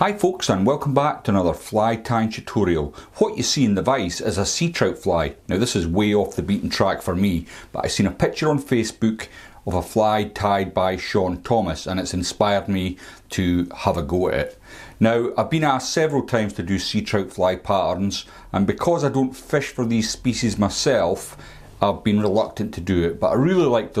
Hi folks and welcome back to another fly tying tutorial. What you see in the vise is a sea trout fly. Now this is way off the beaten track for me, but I seen a picture on Facebook of a fly tied by Sean Thomas and it's inspired me to have a go at it. Now I've been asked several times to do sea trout fly patterns and because I don't fish for these species myself, I've been reluctant to do it, but I really like the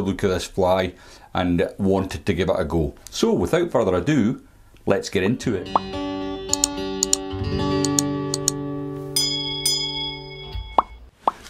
look of this fly and wanted to give it a go. So without further ado, let's get into it.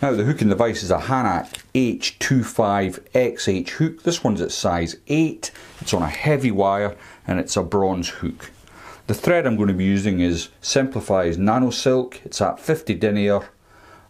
Now the hook in the vise is a Hanak H25XH hook. This one's at size 8, it's on a heavy wire and it's a bronze hook. The thread I'm going to be using is Semperfli's Nano Silk, it's at 50 denier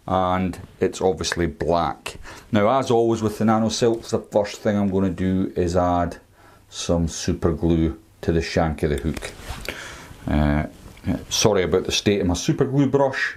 and it's obviously black. Now as always with the Nano Silks, the first thing I'm going to do is add some super glue to the shank of the hook. Uh, sorry about the state of my super glue brush.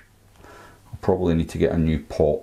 I'll probably need to get a new pot.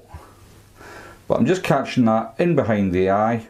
But I'm just catching that in behind the eye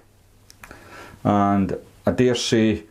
and I dare say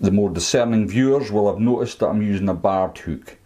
the more discerning viewers will have noticed that I'm using a barbed hook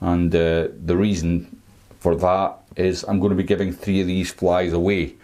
and uh, the reason for that is I'm going to be giving three of these flies away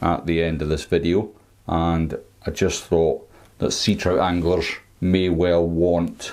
at the end of this video and I just thought that sea trout anglers may well want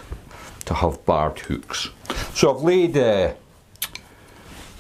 to have barbed hooks. So I've laid uh,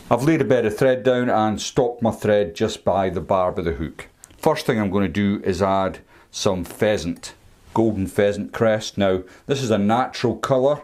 I've laid a bit of thread down and stopped my thread just by the barb of the hook. First thing I'm going to do is add some pheasant, golden pheasant crest. Now this is a natural colour.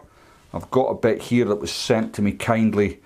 I've got a bit here that was sent to me kindly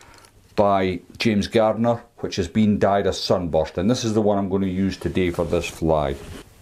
by James Gardner which has been dyed a sunburst and this is the one I'm going to use today for this fly.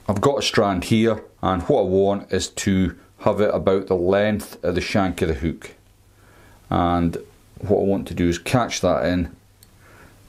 I've got a strand here and what I want is to have it about the length of the shank of the hook. And what I want to do is catch that in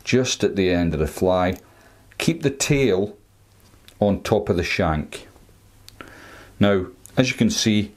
just at the end of the fly. Keep the tail on top of the shank. Now as you can see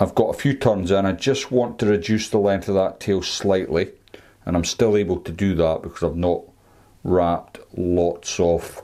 I've got a few turns in. I just want to reduce the length of that tail slightly and I'm still able to do that because I've not wrapped lots of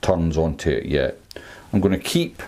turns onto it yet. I'm going to keep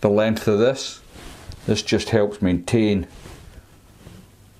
the length of this. This just helps maintain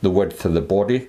the width of the body.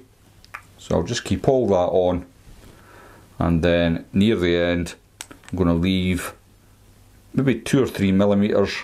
So I'll just keep all that on and then near the end I'm going to leave maybe two or three millimeters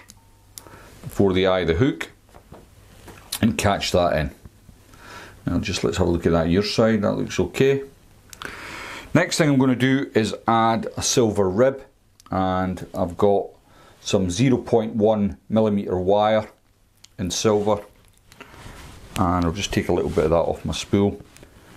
before the eye of the hook and catch that in. Now just let's have a look at that your side, that looks okay. Next thing I'm going to do is add a silver rib and I've got some 0.1 millimeter wire in silver and I'll just take a little bit of that off my spool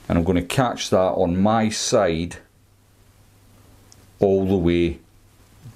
and I'm going to catch that on my side all the way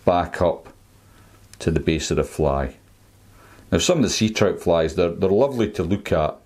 back up to the base of the fly. Now some of the sea trout flies, they're, they're lovely to look at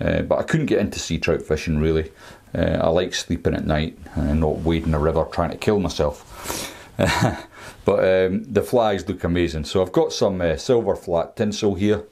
uh, but I couldn't get into sea trout fishing really. Uh, I like sleeping at night and not wading a river trying to kill myself. But um, the flies look amazing. So I've got some uh, silver flat tinsel here.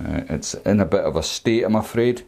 Uh, it's in a bit of a state I'm afraid.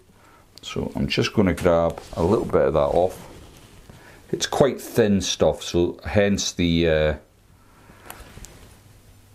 So I'm just going to grab a little bit of that off. It's quite thin stuff, so hence the uh,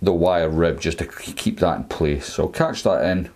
the wire rib just to keep that in place. So I'll catch that in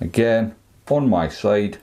again on my side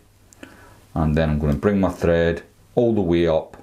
and then I'm going to bring my thread all the way up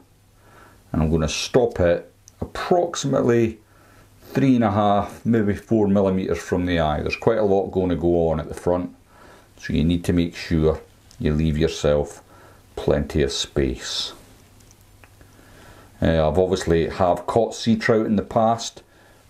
and I'm going to stop it approximately three and a half, maybe four millimeters from the eye. There's quite a lot going to go on at the front, so you need to make sure you leave yourself plenty of space. Uh, I've obviously have caught sea trout in the past,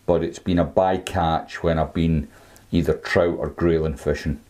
but it's been a bycatch when I've been either trout or grayling fishing.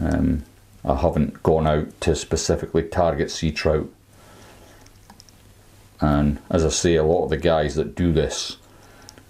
Um, I haven't gone out to specifically target sea trout. And as I say, a lot of the guys that do this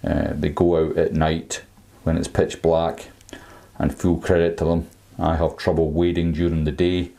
uh, they go out at night when it's pitch black, and full credit to them. I have trouble wading during the day,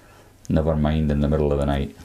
never mind in the middle of the night.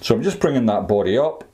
So I'm just bringing that body up.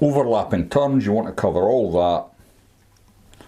Overlapping turns, you want to cover all that.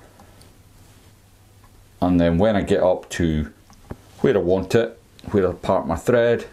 And then when I get up to where I want it, where I part my thread,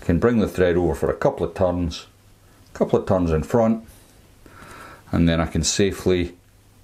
can bring the thread over for a couple of turns, a couple of turns in front, and then I can safely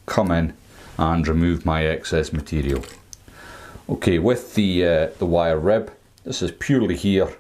come in and remove my excess material. Okay, with the, uh, the wire rib, this is purely here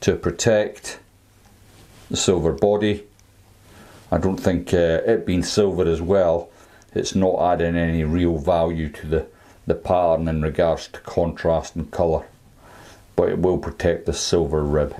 to protect the silver body. I don't think uh, it being silver as well, it's not adding any real value to the, the pattern in regards to contrast and colour. But it will protect the silver rib.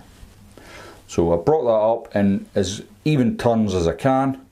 So I brought that up in as even turns as I can.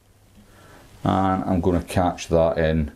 And I'm going to catch that in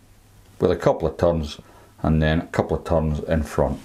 with a couple of turns and then a couple of turns in front.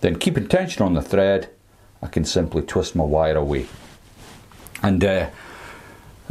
Then keeping tension on the thread, I can simply twist my wire away. And uh,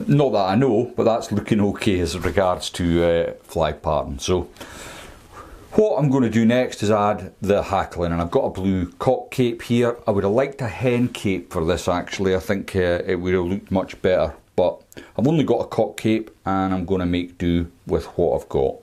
not that I know, but that's looking okay as regards to uh, fly pattern. So what I'm going to do next is add the hackling and I've got a blue cock cape here. I would have liked a hen cape for this actually. I think uh, it would have looked much better but I've only got a cock cape and I'm going to make do with what I've got.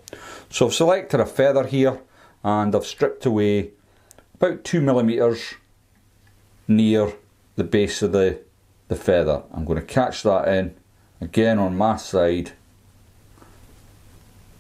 So I've selected a feather here and I've stripped away about two millimeters near the base of the, the feather. I'm going to catch that in again on my side.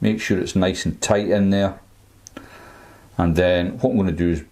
Make sure it's nice and tight in there. And then what I'm going to do is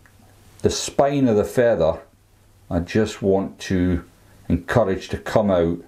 the spine of the feather I just want to encourage to come out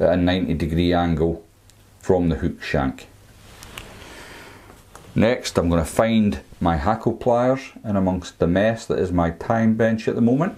at a 90 degree angle from the hook shank. Next I'm going to find my hackle pliers in amongst the mess that is my time bench at the moment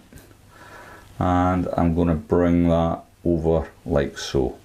and I'm going to bring that over like so.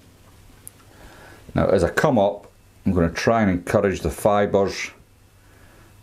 Now as I come up I'm going to try and encourage the fibres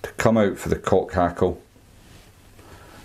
to come out for the cock hackle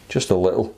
just a little.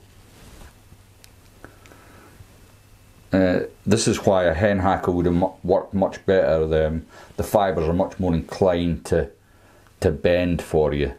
Uh, this is why a hen hackle would have worked much better. The, the fibres are much more inclined to to bend for you.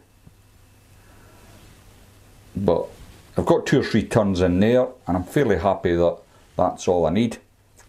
But I've got two or three turns in there and I'm fairly happy that that's all I need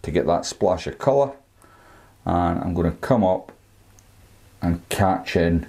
to get that splash of colour. And I'm going to come up and catch in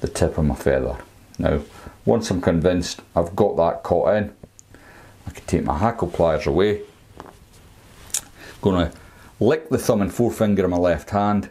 the tip of my feather. Now, once I'm convinced I've got that caught in, I can take my hackle pliers away. Going to lick the thumb and forefinger of my left hand,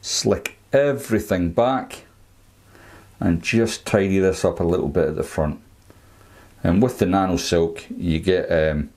slick everything back and just tidy this up a little bit at the front. And with the nano silk, you get um,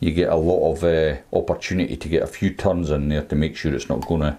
you get a lot of uh, opportunity to get a few turns in there to make sure it's not going to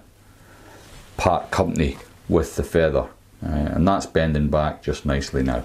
part company with the feather. Uh, and that's bending back just nicely now.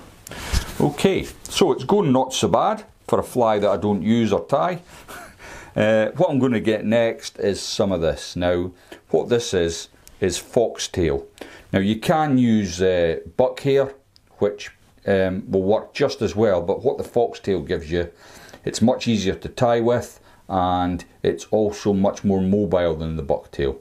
Okay, so it's going not so bad for a fly that I don't use or tie. Uh, what I'm going to get next is some of this. Now, what this is, is foxtail. Now you can use uh, buck hair, which um, will work just as well, but what the foxtail gives you, it's much easier to tie with and it's also much more mobile than the bucktail.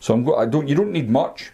So I'm I don't, you don't need much.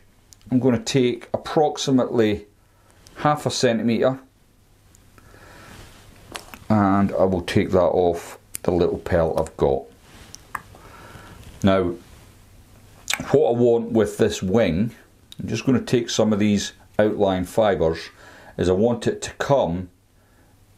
I'm going to take approximately half a centimetre and I will take that off the little pelt I've got. Now what I want with this wing, I'm just going to take some of these outline fibres, is I want it to come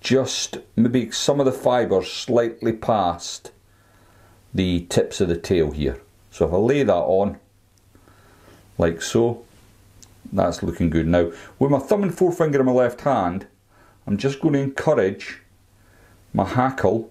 just maybe some of the fibres slightly past the tips of the tail here. So if I lay that on, like so, that's looking good. Now, with my thumb and forefinger in my left hand, I'm just going to encourage my hackle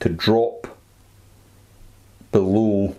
to drop below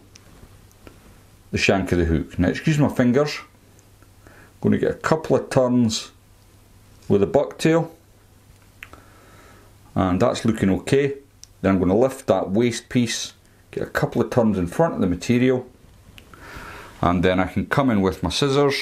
the shank of the hook. Now excuse my fingers, I'm going to get a couple of turns with the bucktail and that's looking okay. Then I'm going to lift that waste piece, get a couple of turns in front of the material and then I can come in with my scissors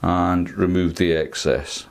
and remove the excess.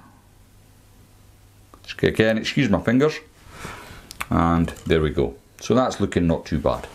Again, excuse my fingers and there we go. So that's looking not too bad.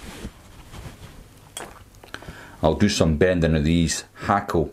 I'll do some bending of these hackle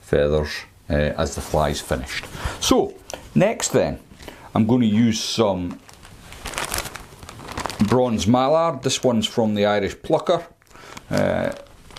feathers uh, as the fly's finished. So next then I'm going to use some bronze mallard. This one's from the Irish Plucker. Uh,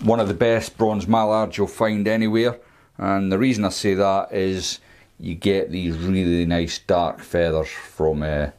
one of the best bronze mallards you'll find anywhere and the reason I say that is you get these really nice dark feathers from uh,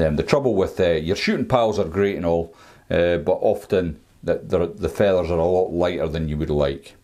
them. The trouble with uh, your shooting pals are great and all uh, but often the, the feathers are a lot lighter than you would like.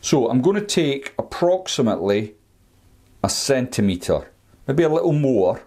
So I'm going to take approximately a centimetre, maybe a little more,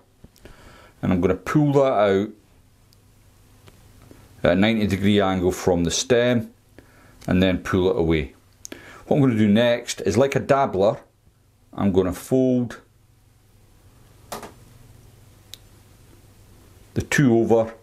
and I'm going to pull that out at a 90 degree angle from the stem and then pull it away. What I'm going to do next is like a dabbler, I'm going to fold the two over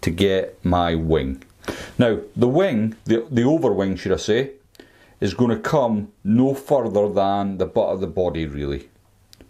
to get my wing. Now the wing, the, the over wing should I say, is going to come no further than the butt of the body really.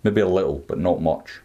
Maybe a little, but not much.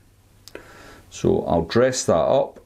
So I'll dress that up.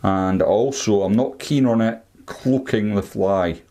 And also I'm not keen on it cloaking the fly.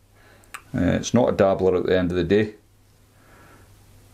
Uh, it's not a dabbler at the end of the day.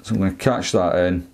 So I'm going to catch that in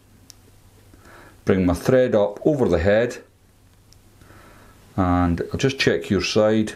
bring my thread up over the head. And I'll just check your side.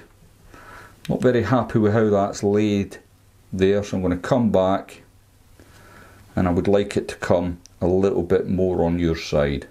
Not very happy with how that's laid there so I'm going to come back. And I would like it to come a little bit more on your side.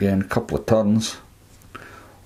Again a couple of turns.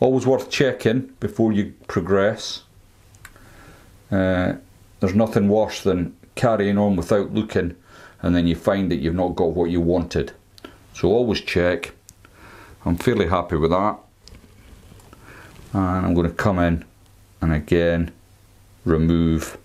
Always worth checking before you progress. Uh, there's nothing worse than carrying on without looking and then you find that you've not got what you wanted. So always check. I'm fairly happy with that. And I'm going to come in and again remove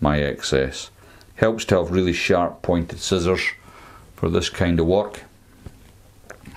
my excess. Helps to have really sharp pointed scissors for this kind of work.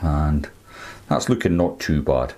And that's looking not too bad.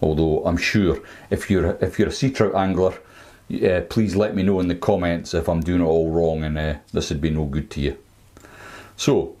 Although I'm sure if you're if you're a sea trout angler uh, please let me know in the comments if I'm doing it all wrong and uh, this would be no good to you. So,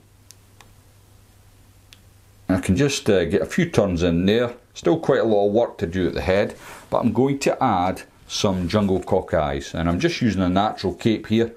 I can just uh, get a few turns in there. Still quite a lot of work to do at the head, but I'm going to add some jungle cock eyes. And I'm just using a natural cape here.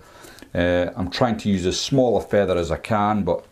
Uh, I'm trying to use as small a feather as I can, but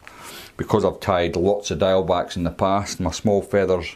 because I've tied lots of Diawl Bachs in the past, my small feathers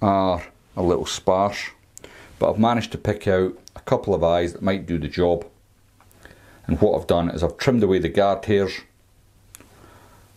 are a little sparse. But I've managed to pick out couple of eyes that might do the job. And what I've done is I've trimmed away the guard hairs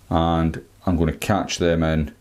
and I'm going to catch them in.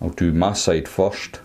I'll do my side first.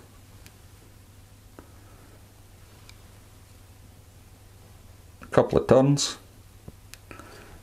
A couple of turns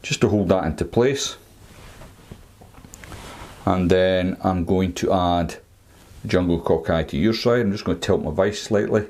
just to hold that into place. And then I'm going to add jungle cockeye to your side. I'm just going to tilt my vise slightly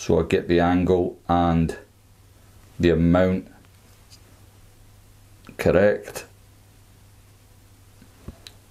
so I get the angle and the amount correct.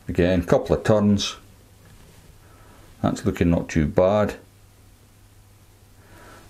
Again, couple of turns. That's looking not too bad.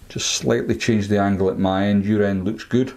Just slightly change the angle at my end. Your end looks good.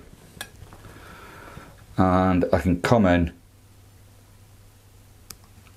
And I can come in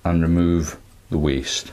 and remove the waste.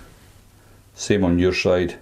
Same on your side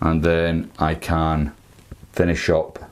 and then I can finish up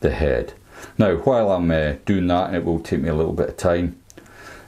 the head. Now while I'm uh, doing that, it will take me a little bit of time,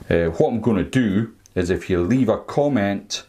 uh, what I'm going to do is if you leave a comment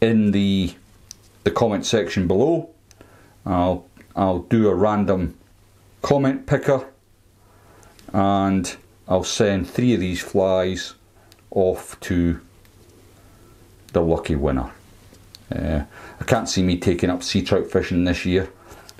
in the the comment section below, I'll I'll do a random comment picker and I'll send three of these flies off to the lucky winner. Uh, I can't see me taking up sea trout fishing this year.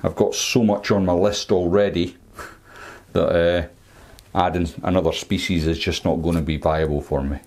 I've got so much on my list already that uh, adding another species is just not going to be viable for me.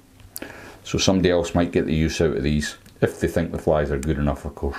So somebody else might get the use out of these, if they think the flies are good enough of course.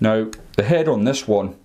Now the head on this one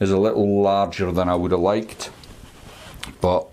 is a little larger than I would have liked, but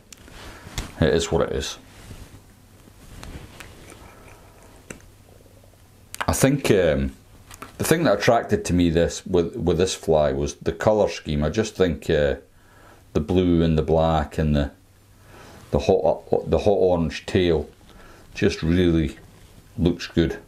it is what it is. I think um, the thing that attracted to me this with with this fly was the color scheme. I just think uh, the blue and the black and the the hot the hot orange tail just really looks good.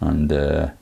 And uh,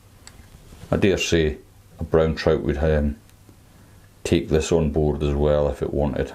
I dare say a brown trout would um, take this on board as well if it wanted.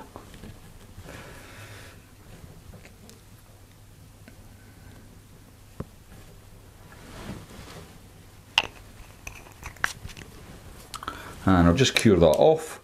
And I'll just cure that off.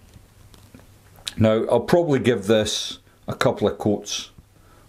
Now I'll probably give this a couple of coats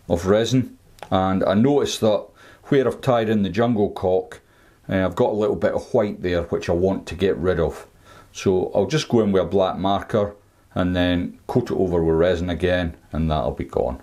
of resin and I noticed that where I've tied in the jungle cock, uh, I've got a little bit of white there which I want to get rid of. So I'll just go in with a black marker and then coat it over with resin again and that'll be gone.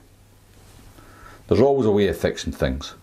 There's always a way of fixing things.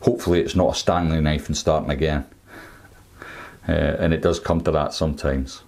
Hopefully it's not a Stanley knife and starting again. Uh, and it does come to that sometimes.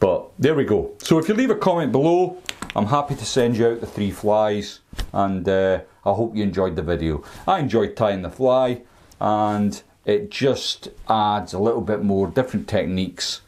But there we go. So if you leave a comment below, I'm happy to send you out the three flies and uh, I hope you enjoyed the video. I enjoyed tying the fly and it just adds a little bit more different techniques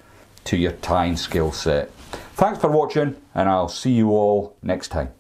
to your tying skill set. Thanks for watching and I'll see you all next time.